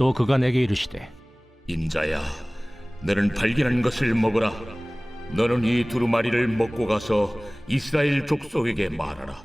또 그가 내게 이르시되 인자야, 너는 발견한 것을 먹어라. 너는 이 두루마리를 먹고 가서 이스라엘 족속에게 말하라.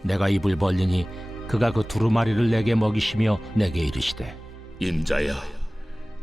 내가 입을 벌리니 그가 그 두루마리를 내게 먹이시며 내게 이르시되 인자야,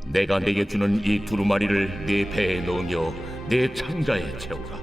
내가 내게 주는 이 두루마리를 네 배에 넣으며 네 창자에 채우라.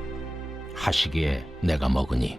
하시기에 내가 먹으니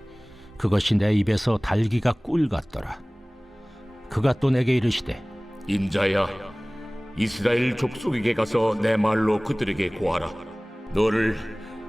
그것이 내 입에서 달기가 꿀 같더라 그가 또 내게 이르시되 인자야, 이스라엘 족속에게 가서 내 말로 그들에게 고하라. 너를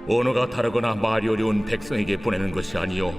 언어가 다르거나 말이 어려운 백성에게 보내는 것이 아니요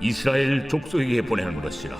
이스라엘 족속에게 보내는 것이라.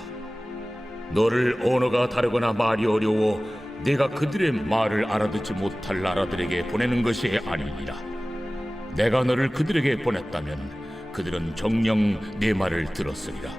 너를 언어가 다르거나 말이 어려워 내가 그들의 말을 알아듣지 못할 나라들에게 보내는 것이 아니니라. 내가 너를 그들에게 보냈다면 그들은 정녕 내 말을 들었으리라.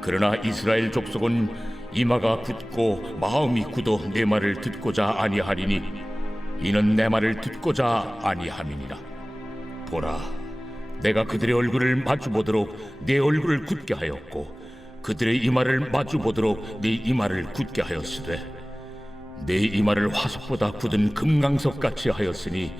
그러나 이스라엘 족속은 이마가 굳고 마음이 굳어 내 말을 듣고자 아니하리니 이는 내 말을 듣고자 아니함이니라. 보라 내가 그들의 얼굴을 마주 보도록 내 얼굴을 굳게 하였고 그들의 이마를 마주 보도록 네 이마를 굳게 하였으되 내 이마를 화석보다 굳은 금강석 같이 하였으니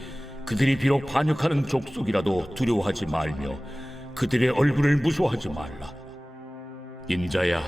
그들이 비록 반역하는 족속이라도 두려워하지 말며 그들의 얼굴을 무서워하지 말라. 인자야,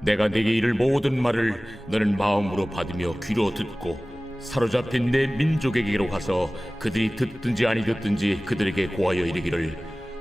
내가 내게 이를 모든 말을 너는 마음으로 받으며 귀로 듣고 사로잡힌 내 민족에게로 가서 그들이 듣든지 아니 듣든지 그들에게 고하여 이르기를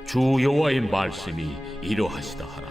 주 여호와의 말씀이 이러하시다 하라.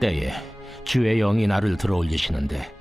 때에 주의 영이 나를 들어올리시는데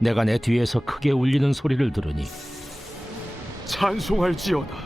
내가 내 뒤에서 크게 울리는 소리를 들으니 찬송할지어다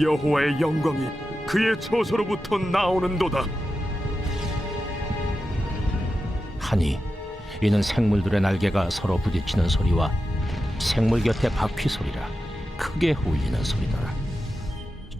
여호와의 영광이 그의 처소로부터 나오는도다 하니 이는 생물들의 날개가 서로 부딪히는 소리와 생물 곁에 바퀴 소리라 크게 울리는 소리더라.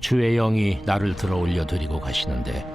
주의 영이 나를 들어 올려 드리고 가시는데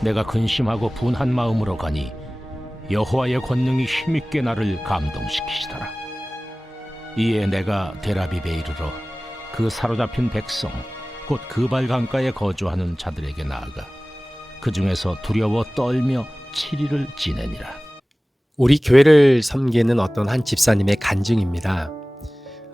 내가 근심하고 분한 마음으로 가니 여호와의 권능이 힘있게 나를 감동시키시더라. 이에 내가 데라비베 이르러 그 사로잡힌 백성 곧 그발 강가에 거주하는 자들에게 나아가 그 중에서 두려워 떨며 7일을 지내니라 우리 교회를 섬기는 어떤 한 집사님의 간증입니다.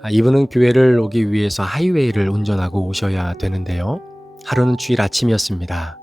아, 이분은 교회를 오기 위해서 하이웨이를 운전하고 오셔야 되는데요. 하루는 주일 아침이었습니다.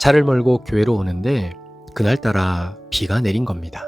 차를 몰고 교회로 오는데 그날따라 비가 내린 겁니다.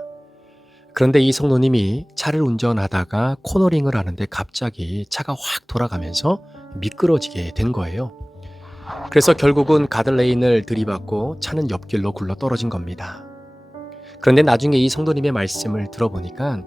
그런데 이 성도님이 차를 운전하다가 코너링을 하는데 갑자기 차가 확 돌아가면서 미끄러지게 된 거예요. 그래서 결국은 가드레인을 들이받고 차는 옆길로 굴러 떨어진 겁니다. 그런데 나중에 이 성도님의 말씀을 들어보니까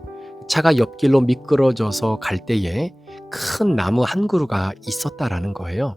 차가 옆길로 미끄러져서 갈 때에 큰 나무 한 그루가 있었다라는 거예요.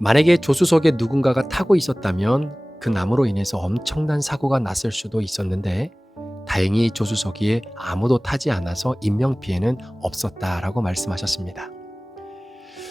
만약에 조수석에 누군가가 타고 있었다면 그 나무로 인해서 엄청난 사고가 났을 수도 있었는데 다행히 조수석에 아무도 타지 않아서 인명피해는 없었다라고 말씀하셨습니다.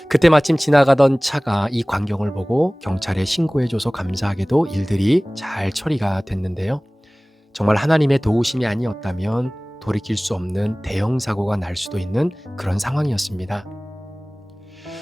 그때 마침 지나가던 차가 이 광경을 보고 경찰에 신고해줘서 감사하게도 일들이 잘 처리가 됐는데요. 정말 하나님의 도우심이 아니었다면 돌이킬 수 없는 대형 사고가 날 수도 있는 그런 상황이었습니다.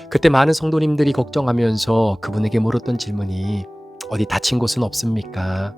그때 많은 성도님들이 걱정하면서 그분에게 물었던 질문이 어디 다친 곳은 없습니까?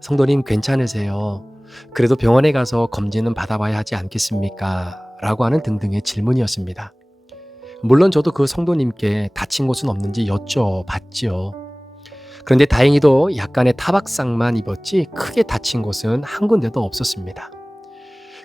성도님 괜찮으세요? 그래도 병원에 가서 검진은 받아봐야 하지 않겠습니까? 라고 하는 등등의 질문이었습니다. 물론 저도 그 성도님께 다친 곳은 없는지 여쭤봤지요. 그런데 다행히도 약간의 타박상만 입었지 크게 다친 곳은 한 군데도 없었습니다.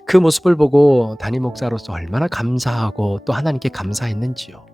그 모습을 보고 담임 목사로서 얼마나 감사하고 또 하나님께 감사했는지요.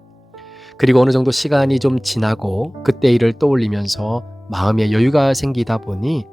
그리고 어느 정도 시간이 좀 지나고 그때 일을 떠올리면서 마음에 여유가 생기다 보니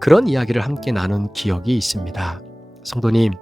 그런 이야기를 함께 나눈 기억이 있습니다. 성도님,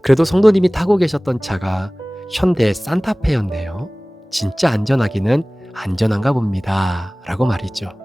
그래도 성도님이 타고 계셨던 차가 현대 산타페였네요. 진짜 안전하기는 안전한가 봅니다. 라고 말이죠.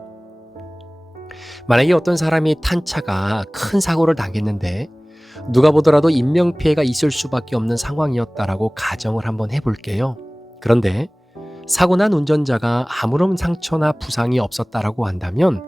만약에 어떤 사람이 탄 차가 큰 사고를 당했는데 누가 보더라도 인명피해가 있을 수밖에 없는 상황이었다라고 가정을 한번 해볼게요. 그런데 사고 난 운전자가 아무런 상처나 부상이 없었다라고 한다면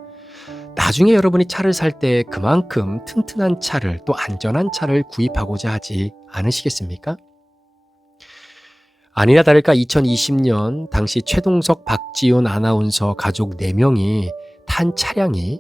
나중에 여러분이 차를 살 때 그만큼 튼튼한 차를 또 안전한 차를 구입하고자 하지 않으시겠습니까? 아니나 다를까 2020년 당시 최동석 박지훈 아나운서 가족 4명이 탄 차량이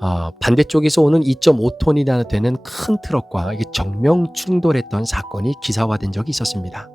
어, 반대쪽에서 오는 2.5톤이나 되는 큰 트럭과 정명 충돌했던 사건이 기사화된 적이 있었습니다.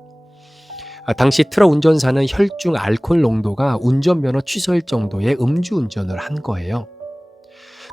아, 당시 트럭 운전사는 혈중 알코올 농도가 운전면허 취소일 정도의 음주운전을 한 거예요.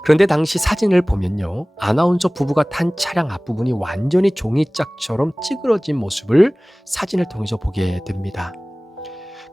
그런데 당시 사진을 보면요. 아나운서 부부가 탄 차량 앞부분이 완전히 종이짝처럼 찌그러진 모습을 사진을 통해서 보게 됩니다.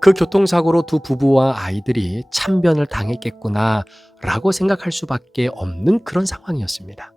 그 교통사고로 두 부부와 아이들이 참변을 당했겠구나 라고 생각할 수밖에 없는 그런 상황이었습니다.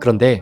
그런데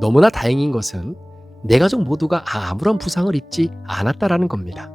너무나 다행인 것은 내 가족 모두가 아무런 부상을 입지 않았다라는 겁니다.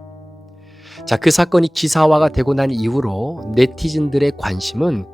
자, 그 사건이 기사화가 되고 난 이후로 네티즌들의 관심은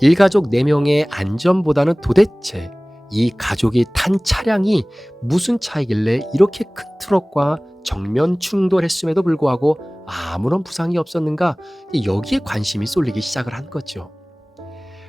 일가족 4명의 안전보다는 도대체 이 가족이 탄 차량이 무슨 차이길래 이렇게 큰 트럭과 정면 충돌했음에도 불구하고 아무런 부상이 없었는가 여기에 관심이 쏠리기 시작을 한 거죠.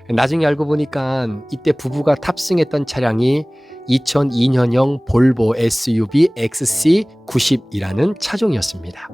나중에 알고 보니까 이때 부부가 탑승했던 차량이 2002년형 볼보 SUV XC90이라는 차종이었습니다.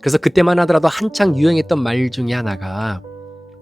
그래서 그때만 하더라도 한창 유행했던 말 중에 하나가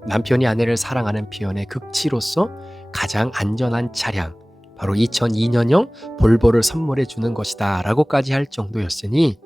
남편이 아내를 사랑하는 표현의 극치로서 가장 안전한 차량, 바로 2002년형 볼보를 선물해 주는 것이다 라고까지 할 정도였으니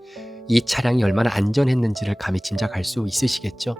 이 차량이 얼마나 안전했는지를 감히 짐작할 수 있으시겠죠?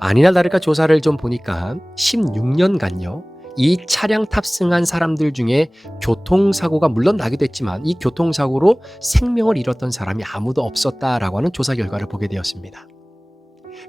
아니나 다를까 조사를 좀 보니까 16년간요, 이 차량 탑승한 사람들 중에 교통사고가 물론 나기도 했지만 이 교통사고로 생명을 잃었던 사람이 아무도 없었다라고 하는 조사 결과를 보게 되었습니다.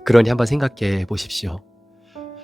그러니 한번 생각해 보십시오.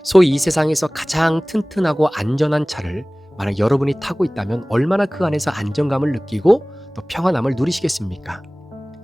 소위 이 세상에서 가장 튼튼하고 안전한 차를 만약 여러분이 타고 있다면 얼마나 그 안에서 안정감을 느끼고 또 평안함을 누리시겠습니까?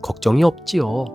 걱정이 없지요.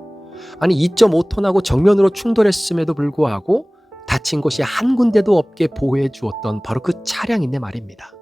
아니 2.5톤하고 정면으로 충돌했음에도 불구하고 다친 곳이 한 군데도 없게 보호해 주었던 바로 그 차량인데 말입니다.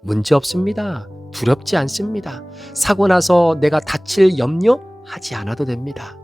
문제 없습니다. 두렵지 않습니다. 사고 나서 내가 다칠 염려 하지 않아도 됩니다.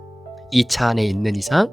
이 차 안에 있는 이상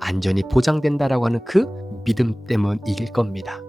안전이 보장된다라고 하는 그 믿음 때문일 겁니다.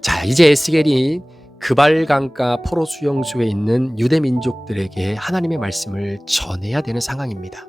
자, 이제 에스겔이 그발강가 포로 수용소에 있는 유대 민족들에게 하나님의 말씀을 전해야 되는 상황입니다.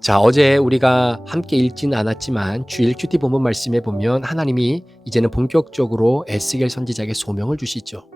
자, 어제 우리가 함께 읽지는 않았지만 주일 큐티 본문 말씀에 보면 하나님이 이제는 본격적으로 에스겔 선지자에게 소명을 주시죠.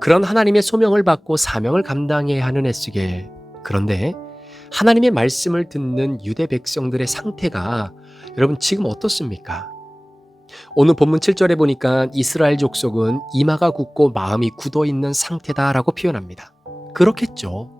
그런 하나님의 소명을 받고 사명을 감당해야 하는 에스겔. 그런데 하나님의 말씀을 듣는 유대 백성들의 상태가 여러분 지금 어떻습니까? 오늘 본문 7절에 보니까 이스라엘 족속은 이마가 굳고 마음이 굳어 있는 상태다라고 표현합니다. 그렇겠죠.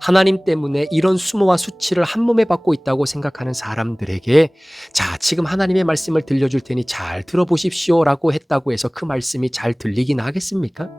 하나님 때문에 이런 수모와 수치를 한 몸에 받고 있다고 생각하는 사람들에게 자, 지금 하나님의 말씀을 들려줄 테니 잘 들어보십시오 라고 했다고 해서 그 말씀이 잘 들리긴 하겠습니까?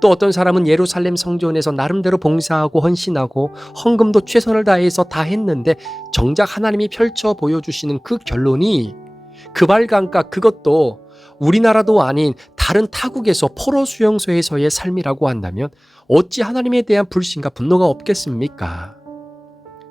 또 어떤 사람은 예루살렘 성전에서 나름대로 봉사하고 헌신하고 헌금도 최선을 다해서 다 했는데 정작 하나님이 펼쳐 보여주시는 그 결론이 그발강가 그것도 우리나라도 아닌 다른 타국에서 포로 수용소에서의 삶이라고 한다면 어찌 하나님에 대한 불신과 분노가 없겠습니까?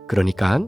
그러니까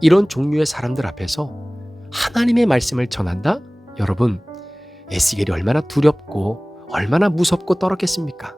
이런 종류의 사람들 앞에서 하나님의 말씀을 전한다? 여러분, 에스겔이 얼마나 두렵고 얼마나 무섭고 떨었겠습니까?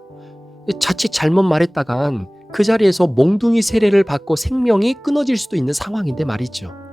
자칫 잘못 말했다간 그 자리에서 몽둥이 세례를 받고 생명이 끊어질 수도 있는 상황인데 말이죠.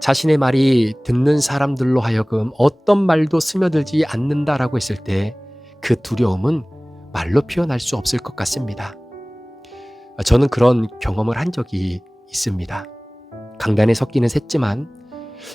자신의 말이 듣는 사람들로 하여금 어떤 말도 스며들지 않는다라고 했을 때 그 두려움은 말로 표현할 수 없을 것 같습니다. 저는 그런 경험을 한 적이 있습니다. 강단에 섰기는 했지만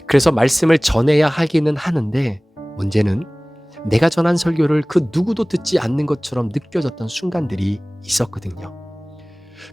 그래서 말씀을 전해야 하기는 하는데 문제는 내가 전한 설교를 그 누구도 듣지 않는 것처럼 느껴졌던 순간들이 있었거든요.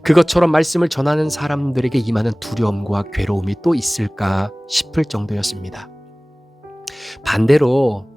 그것처럼 말씀을 전하는 사람들에게 임하는 두려움과 괴로움이 또 있을까 싶을 정도였습니다. 반대로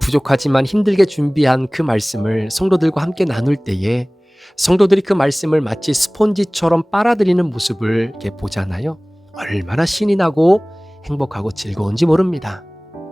부족하지만 힘들게 준비한 그 말씀을 성도들과 함께 나눌 때에 성도들이 그 말씀을 마치 스폰지처럼 빨아들이는 모습을 보잖아요. 얼마나 신이 나고 행복하고 즐거운지 모릅니다.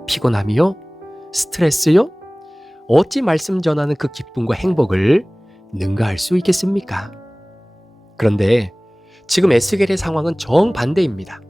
피곤함이요? 스트레스요? 어찌 말씀 전하는 그 기쁨과 행복을 능가할 수 있겠습니까? 그런데 지금 에스겔의 상황은 정반대입니다.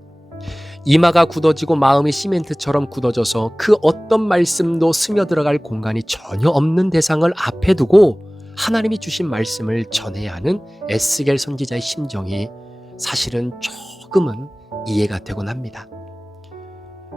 이마가 굳어지고 마음이 시멘트처럼 굳어져서 그 어떤 말씀도 스며들어갈 공간이 전혀 없는 대상을 앞에 두고 하나님이 주신 말씀을 전해야 하는 에스겔 선지자의 심정이 사실은 조금은 이해가 되곤 합니다.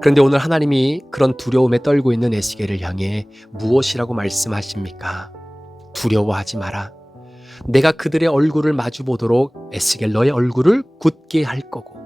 그런데 오늘 하나님이 그런 두려움에 떨고 있는 에스겔을 향해 무엇이라고 말씀하십니까? 두려워하지 마라. 내가 그들의 얼굴을 마주 보도록 에스겔 너의 얼굴을 굳게 할 거고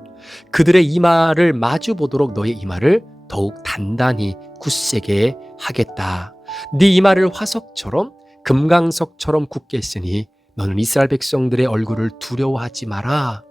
그들의 이마를 마주 보도록 너의 이마를 더욱 단단히 굳세게 하겠다. 네 이마를 화석처럼 금강석처럼 굳게 했으니 너는 이스라엘 백성들의 얼굴을 두려워하지 마라.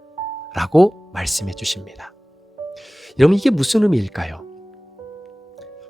라고 말씀해 주십니다. 여러분 이게 무슨 의미일까요?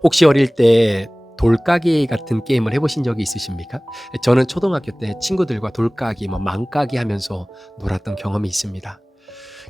혹시 어릴 때 돌까기 같은 게임을 해보신 적이 있으십니까? 저는 초등학교 때 친구들과 돌까기, 뭐 망까기 하면서 놀았던 경험이 있습니다.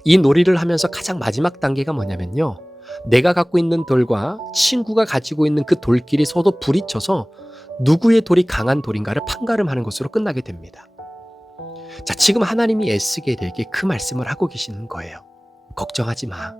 이 놀이를 하면서 가장 마지막 단계가 뭐냐면요. 내가 갖고 있는 돌과 친구가 가지고 있는 그 돌끼리 서로 부딪혀서 누구의 돌이 강한 돌인가를 판가름하는 것으로 끝나게 됩니다. 자, 지금 하나님이 에스겔에게 그 말씀을 하고 계시는 거예요. 걱정하지 마.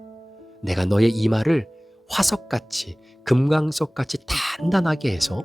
내가 너의 이마를 화석같이 금강석같이 단단하게 해서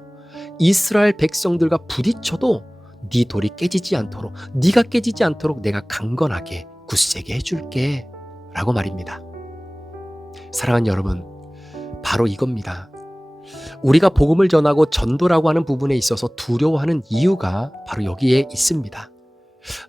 이스라엘 백성들과 부딪혀도 네 돌이 깨지지 않도록 네가 깨지지 않도록 내가 강건하게 굳세게 해줄게 라고 말입니다. 사랑하는 여러분 바로 이겁니다. 우리가 복음을 전하고 전도라고 하는 부분에 있어서 두려워하는 이유가 바로 여기에 있습니다.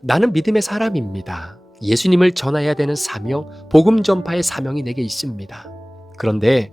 나는 믿음의 사람입니다. 예수님을 전해야 되는 사명, 복음 전파의 사명이 내게 있습니다. 그런데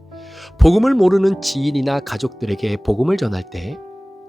복음을 모르는 지인이나 가족들에게 복음을 전할 때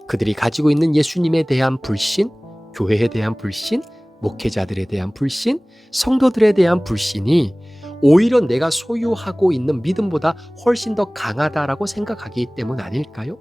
그들이 가지고 있는 예수님에 대한 불신, 교회에 대한 불신, 목회자들에 대한 불신, 성도들에 대한 불신이 오히려 내가 소유하고 있는 믿음보다 훨씬 더 강하다라고 생각하기 때문 아닐까요?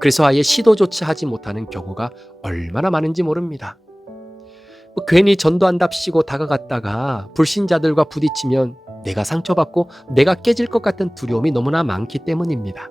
그래서 아예 시도조차 하지 못하는 경우가 얼마나 많은지 모릅니다. 뭐 괜히 전도한답시고 다가갔다가 불신자들과 부딪히면 내가 상처받고 내가 깨질 것 같은 두려움이 너무나 많기 때문입니다.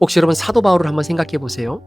혹시 여러분 사도 바울을 한번 생각해 보세요.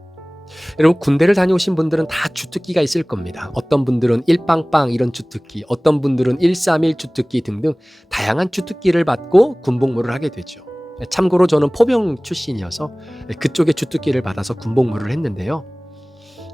여러분 군대를 다녀오신 분들은 다 주특기가 있을 겁니다. 어떤 분들은 일빵빵 이런 주특기, 어떤 분들은 131 주특기 등등 다양한 주특기를 받고 군복무를 하게 되죠. 참고로 저는 포병 출신이어서 그쪽의 주특기를 받아서 군복무를 했는데요.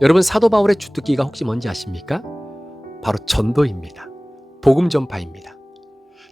여러분 사도 바울의 주특기가 혹시 뭔지 아십니까? 바로 전도입니다. 복음 전파입니다.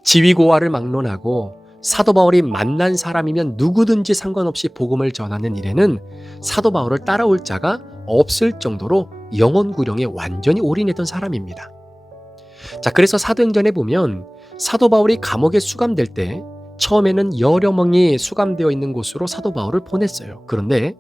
지위고하를 막론하고 사도 바울이 만난 사람이면 누구든지 상관없이 복음을 전하는 일에는 사도 바울을 따라올 자가 없을 정도로 영혼 구령에 완전히 올인했던 사람입니다. 자, 그래서 사도행전에 보면 사도 바울이 감옥에 수감될 때 처음에는 여러 명이 수감되어 있는 곳으로 사도 바울을 보냈어요. 그런데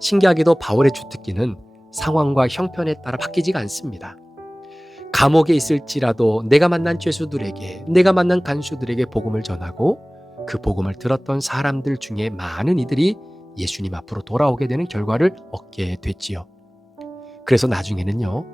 신기하게도 바울의 주특기는 상황과 형편에 따라 바뀌지가 않습니다. 감옥에 있을지라도 내가 만난 죄수들에게, 내가 만난 간수들에게 복음을 전하고 그 복음을 들었던 사람들 중에 많은 이들이 예수님 앞으로 돌아오게 되는 결과를 얻게 됐지요. 그래서 나중에는요,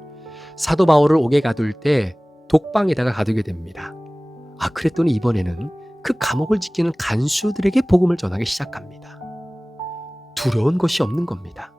사도 바울을 옥에 가둘 때 독방에다가 가두게 됩니다. 아, 그랬더니 이번에는 그 감옥을 지키는 간수들에게 복음을 전하기 시작합니다. 두려운 것이 없는 겁니다.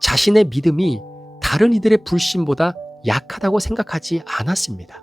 자신의 믿음이 다른 이들의 불신보다 약하다고 생각하지 않았습니다.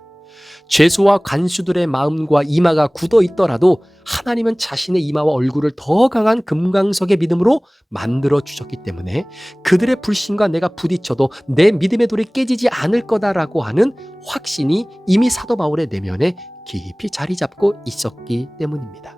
죄수와 간수들의 마음과 이마가 굳어 있더라도 하나님은 자신의 이마와 얼굴을 더 강한 금강석의 믿음으로 만들어 주셨기 때문에 그들의 불신과 내가 부딪혀도 내 믿음의 돌이 깨지지 않을 거다라고 하는 확신이 이미 사도 바울의 내면에 깊이 자리 잡고 있었기 때문입니다.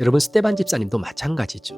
여러분 스테반 집사님도 마찬가지죠.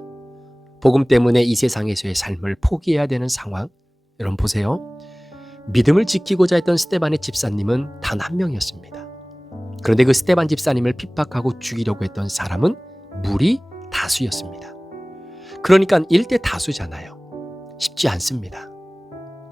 복음 때문에 이 세상에서의 삶을 포기해야 되는 상황. 여러분 보세요. 믿음을 지키고자 했던 스테반의 집사님은 단 한 명이었습니다. 그런데 그 스테반 집사님을 핍박하고 죽이려고 했던 사람은 무리 다수였습니다. 그러니까 일대 다수잖아요. 쉽지 않습니다.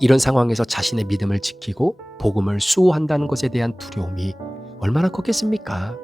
이런 상황에서 자신의 믿음을 지키고 복음을 수호한다는 것에 대한 두려움이 얼마나 컸겠습니까?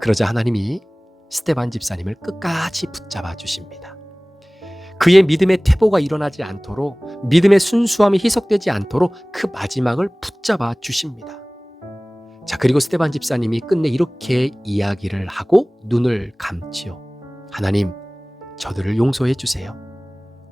그러자 하나님이 스테반 집사님을 끝까지 붙잡아 주십니다. 그의 믿음의 태보가 일어나지 않도록 믿음의 순수함이 희석되지 않도록 그 마지막을 붙잡아 주십니다. 자, 그리고 스테반 집사님이 끝내 이렇게 이야기를 하고 눈을 감지요. 하나님, 저들을 용서해 주세요.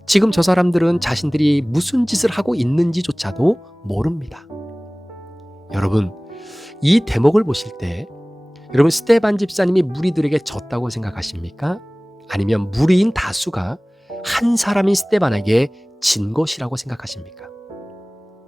지금 저 사람들은 자신들이 무슨 짓을 하고 있는지조차도 모릅니다. 여러분, 이 대목을 보실 때 여러분 스테반 집사님이 무리들에게 졌다고 생각하십니까? 아니면 무리인 다수가 한 사람인 스테반에게 진 것이라고 생각하십니까?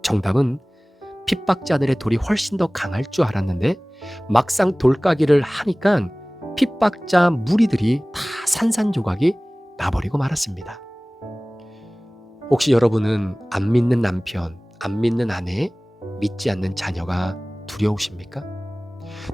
정답은 핍박자들의 돌이 훨씬 더 강할 줄 알았는데 막상 돌까기를 하니까 핍박자 무리들이 다 산산조각이 나버리고 말았습니다. 혹시 여러분은 안 믿는 남편, 안 믿는 아내, 믿지 않는 자녀가 두려우십니까?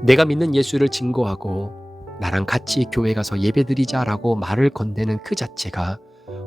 내가 믿는 예수를 증거하고 나랑 같이 교회 가서 예배드리자라고 말을 건네는 그 자체가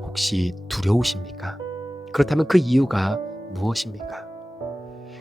혹시 두려우십니까? 그렇다면 그 이유가 무엇입니까?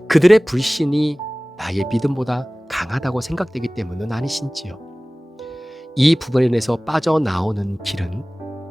그들의 불신이 나의 믿음보다 강하다고 생각되기 때문은 아니신지요. 이 부분에서 빠져나오는 길은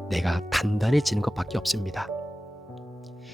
내가 단단해지는 것밖에 없습니다.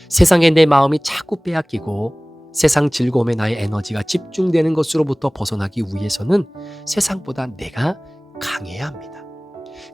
세상에 내 마음이 자꾸 빼앗기고 세상 즐거움에 나의 에너지가 집중되는 것으로부터 벗어나기 위해서는 세상보다 내가 강해야 합니다.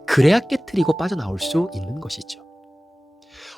그래야 깨트리고 빠져나올 수 있는 것이죠.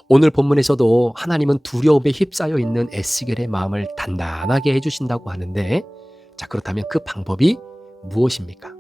오늘 본문에서도 하나님은 두려움에 휩싸여 있는 에스겔의 마음을 단단하게 해주신다고 하는데, 자, 그렇다면 그 방법이 무엇입니까?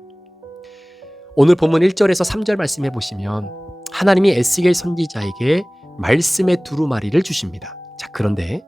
오늘 본문 1절에서 3절 말씀해 보시면, 하나님이 에스겔 선지자에게 말씀의 두루마리를 주십니다. 자, 그런데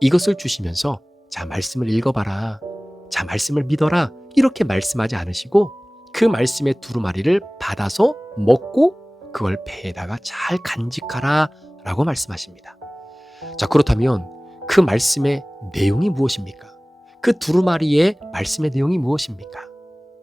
이것을 주시면서, 자, 말씀을 읽어봐라. 자, 말씀을 믿어라. 이렇게 말씀하지 않으시고, 그 말씀의 두루마리를 받아서 먹고, 그걸 배에다가 잘 간직하라. 라고 말씀하십니다. 자, 그렇다면 그 말씀의 내용이 무엇입니까? 그 두루마리의 말씀의 내용이 무엇입니까?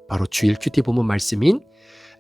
바로 주일 큐티 본문 말씀인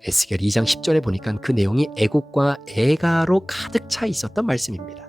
에스겔 2장 10절에 보니까 그 내용이 애국과 애가로 가득 차 있었던 말씀입니다.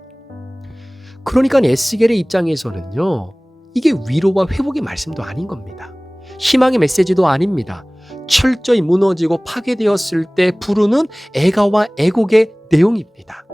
그러니까 에스겔의 입장에서는요, 이게 위로와 회복의 말씀도 아닌 겁니다. 희망의 메시지도 아닙니다. 철저히 무너지고 파괴되었을 때 부르는 애가와 애곡의 내용입니다.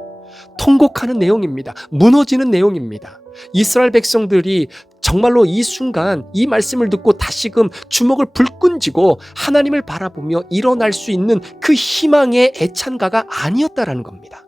통곡하는 내용입니다. 무너지는 내용입니다. 이스라엘 백성들이 정말로 이 순간 이 말씀을 듣고 다시금 주먹을 불끈 쥐고 하나님을 바라보며 일어날 수 있는 그 희망의 애찬가가 아니었다라는 겁니다.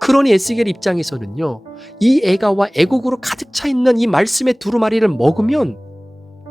그러니 에스겔 입장에서는요, 이 애가와 애곡으로 가득 차 있는 이 말씀의 두루마리를 먹으면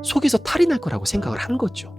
속에서 탈이 날 거라고 생각을 한 거죠.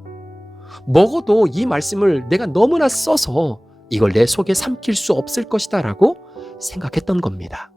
먹어도 이 말씀을 내가 너무나 써서 이걸 내 속에 삼킬 수 없을 것이다라고 생각했던 겁니다.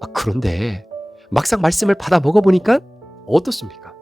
아, 그런데 막상 말씀을 받아 먹어보니까 어떻습니까?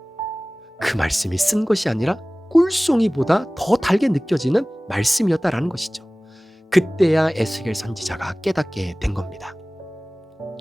그 말씀이 쓴 것이 아니라 꿀송이보다 더 달게 느껴지는 말씀이었다라는 것이죠. 그때야 에스겔 선지자가 깨닫게 된 겁니다.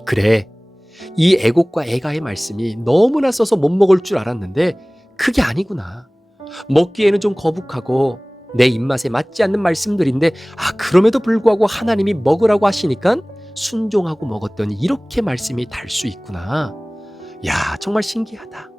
그래, 이 애곡과 애가의 말씀이 너무나 써서 못 먹을 줄 알았는데 그게 아니구나. 먹기에는 좀 거북하고 내 입맛에 맞지 않는 말씀들인데 아 그럼에도 불구하고 하나님이 먹으라고 하시니까 순종하고 먹었더니 이렇게 말씀이 달 수 있구나. 야 정말 신기하다.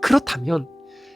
그렇다면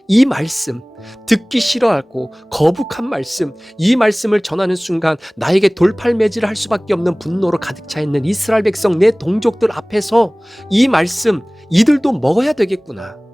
이 말씀 듣기 싫어하고 거북한 말씀 이 말씀을 전하는 순간 나에게 돌팔매질을 할 수밖에 없는 분노로 가득 차 있는 이스라엘 백성 내 동족들 앞에서 이 말씀 이들도 먹어야 되겠구나.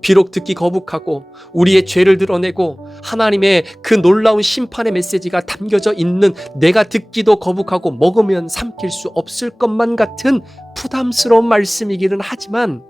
비록 듣기 거북하고 우리의 죄를 드러내고 하나님의 그 놀라운 심판의 메시지가 담겨져 있는 내가 듣기도 거북하고 먹으면 삼킬 수 없을 것만 같은 부담스러운 말씀이기는 하지만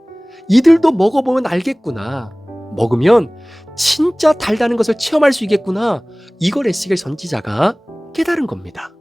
이들도 먹어보면 알겠구나. 먹으면 진짜 달다는 것을 체험할 수 있겠구나. 이걸 에스겔 선지자가 깨달은 겁니다.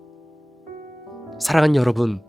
사랑하는 여러분,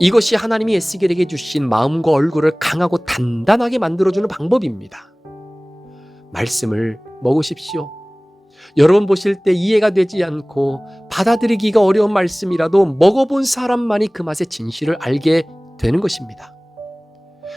이것이 하나님이 에스겔에게 주신 마음과 얼굴을 강하고 단단하게 만들어주는 방법입니다. 말씀을 먹으십시오. 여러분 보실 때 이해가 되지 않고 받아들이기가 어려운 말씀이라도 먹어본 사람만이 그 맛의 진실을 알게 되는 것입니다.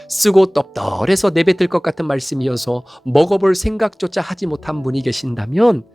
쓰고 떱떱해서 내뱉을 것 같은 말씀이어서 먹어볼 생각조차 하지 못한 분이 계신다면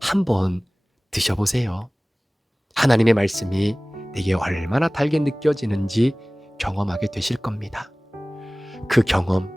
한번 드셔보세요. 하나님의 말씀이 내게 얼마나 달게 느껴지는지 경험하게 되실 겁니다. 그 경험,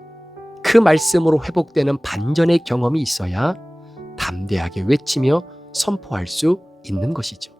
그 말씀으로 회복되는 반전의 경험이 있어야 담대하게 외치며 선포할 수 있는 것이죠.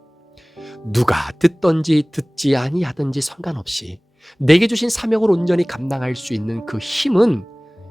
누가 듣던지 듣지 아니하든지 상관없이 내게 주신 사명을 온전히 감당할 수 있는 그 힘은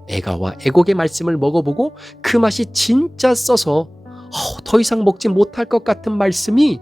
애가와 애곡의 말씀을 먹어보고 그 맛이 진짜 써서 어, 더 이상 먹지 못할 것 같은 말씀이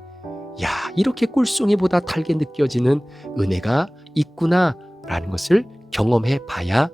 야 이렇게 꿀송이보다 달게 느껴지는 은혜가 있구나 라는 것을 경험해 봐야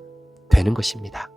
되는 것입니다.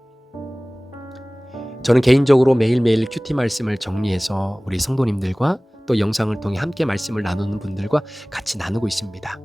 저는 개인적으로 매일매일 큐티 말씀을 정리해서 우리 성도님들과 또 영상을 통해 함께 말씀을 나누는 분들과 같이 나누고 있습니다.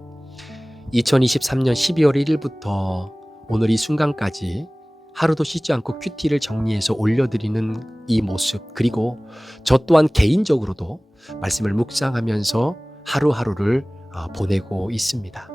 2023년 12월 1일부터 오늘 이 순간까지 하루도 쉬지 않고 큐티를 정리해서 올려드리는 이 모습, 그리고 저 또한 개인적으로도 말씀을 묵상하면서 하루하루를 어, 보내고 있습니다.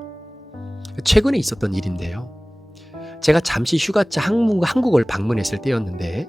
최근에 있었던 일인데요. 제가 잠시 휴가차 한국, 한국 을 방문했을 때였는데,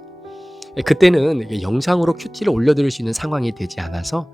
그때는 영상으로 큐티를 올려드릴 수 있는 상황이 되지 않아서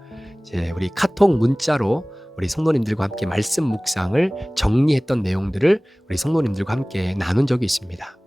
우리 카톡 문자로 우리 성도님들과 함께 말씀 묵상을 정리했던 내용들을 우리 성도님들과 함께 나눈 적이 있습니다.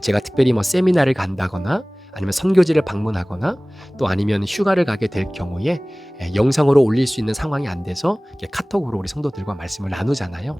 제가 특별히 뭐 세미나를 간다거나 아니면 선교지를 방문하거나 또 아니면 휴가를 가게 될 경우에 예, 영상으로 올릴 수 있는 상황이 안 돼서 카톡으로 우리 성도들과 말씀을 나누잖아요.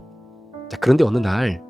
자, 그런데 어느 날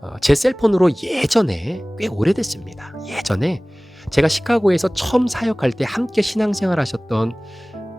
어, 제 셀폰으로 예전에 꽤 오래됐습니다. 예전에 제가 시카고에서 처음 사역할 때 함께 신앙생활 하셨던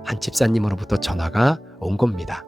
한 집사님으로부터 전화가 온 겁니다.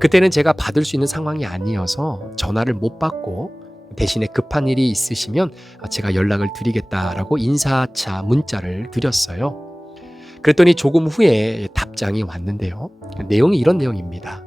그때는 제가 받을 수 있는 상황이 아니어서 전화를 못 받고 대신에 급한 일이 있으시면 제가 연락을 드리겠다라고 인사차 문자를 드렸어요. 그랬더니 조금 후에 답장이 왔는데요. 내용이 이런 내용입니다.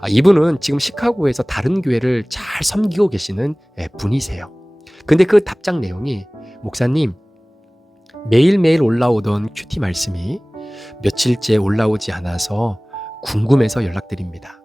아, 이분은 지금 시카고에서 다른 교회를 잘 섬기고 계시는 예, 분이세요. 근데 그 답장 내용이 목사님 매일매일 올라오던 큐티 말씀이 며칠째 올라오지 않아서 궁금해서 연락드립니다.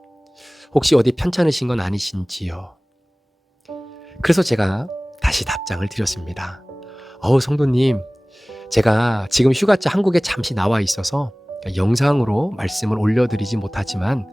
혹시 어디 편찮으신 건 아니신지요? 그래서 제가 다시 답장을 드렸습니다. 어우, 성도님, 제가 지금 휴가차 한국에 잠시 나와 있어서 영상으로 말씀을 올려드리지 못하지만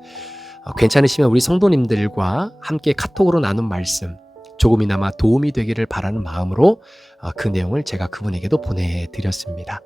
어, 괜찮으시면 우리 성도님들과 함께 카톡으로 나눈 말씀 조금이나마 도움이 되기를 바라는 마음으로 어, 그 내용을 제가 그분에게도 보내드렸습니다.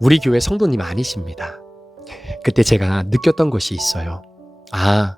우리 교회 성도님 아니십니다. 그때 제가 느꼈던 것이 있어요. 아,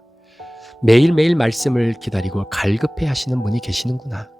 매일매일 말씀을 기다리고 갈급해 하시는 분이 계시는구나.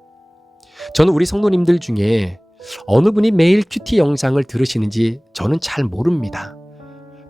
저는 우리 성도님들 중에 어느 분이 매일 큐티 영상을 들으시는지 저는 잘 모릅니다.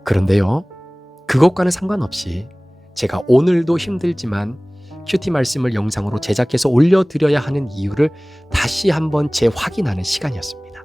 그런데요, 그것과는 상관없이 제가 오늘도 힘들지만 큐티 말씀을 영상으로 제작해서 올려드려야 하는 이유를 다시 한번 재확인하는 시간이었습니다.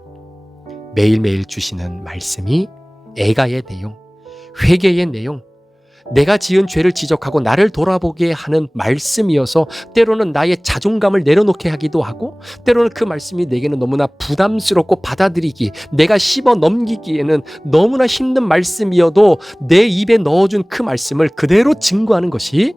매일매일 주시는 말씀이 애가의 내용, 회개의 내용, 내가 지은 죄를 지적하고 나를 돌아보게 하는 말씀이어서 때로는 나의 자존감을 내려놓게 하기도 하고 때로는 그 말씀이 내게는 너무나 부담스럽고 받아들이기 내가 씹어 넘기기에는 너무나 힘든 말씀이어도 내 입에 넣어준 그 말씀을 그대로 증거하는 것이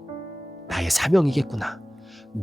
나의 사명이겠구나.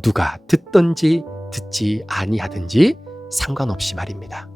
누가 듣든지 듣지 아니하든지 상관없이 말입니다.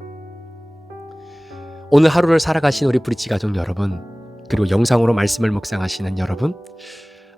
오늘 하루를 살아가신 우리 브리치 가족 여러분, 그리고 영상으로 말씀을 묵상하시는 여러분,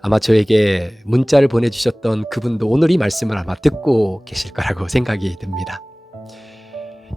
아마 저에게 문자를 보내주셨던 그분도 오늘 이 말씀을 아마 듣고 계실 거라고 생각이 듭니다.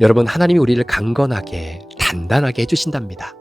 여러분, 하나님이 우리를 강건하게, 단단하게 해주신답니다.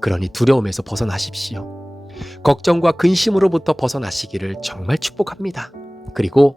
그러니 두려움에서 벗어나십시오. 걱정과 근심으로부터 벗어나시기를 정말 축복합니다. 그리고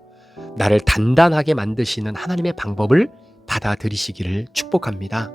나를 단단하게 만드시는 하나님의 방법을 받아들이시기를 축복합니다.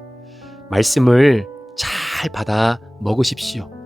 말씀을 잘 받아 먹으십시오.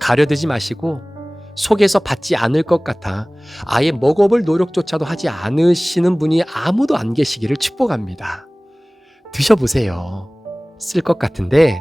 가려들지 마시고 속에서 받지 않을 것 같아 아예 먹어볼 노력조차도 하지 않으시는 분이 아무도 안 계시기를 축복합니다. 드셔보세요. 쓸 것 같은데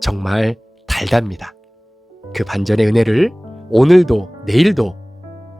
정말 달답니다. 그 반전의 은혜를 오늘도 내일도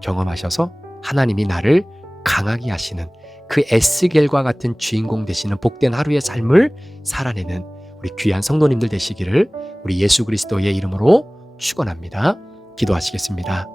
경험하셔서 하나님이 나를 강하게 하시는 그 에스겔과 같은 주인공 되시는 복된 하루의 삶을 살아내는 우리 귀한 성도님들 되시기를 우리 예수 그리스도의 이름으로 축원합니다. 기도하시겠습니다.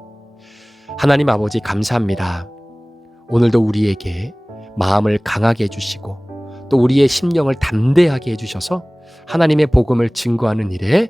하나님 아버지 감사합니다. 오늘도 우리에게 마음을 강하게 해주시고 또 우리의 심령을 담대하게 해주셔서 하나님의 복음을 증거하는 일에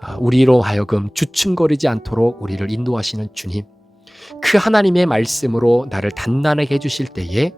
아, 우리로 하여금 주춤거리지 않도록 우리를 인도하시는 주님. 그 하나님의 말씀으로 나를 단단하게 해주실 때에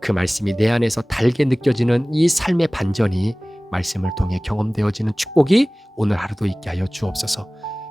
그 말씀이 내 안에서 달게 느껴지는 이 삶의 반전이 말씀을 통해 경험되어지는 축복이 오늘 하루도 있게 하여 주옵소서.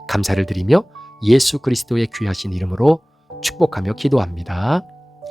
감사를 드리며 예수 그리스도의 귀하신 이름으로 축복하며 기도합니다.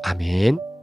아멘.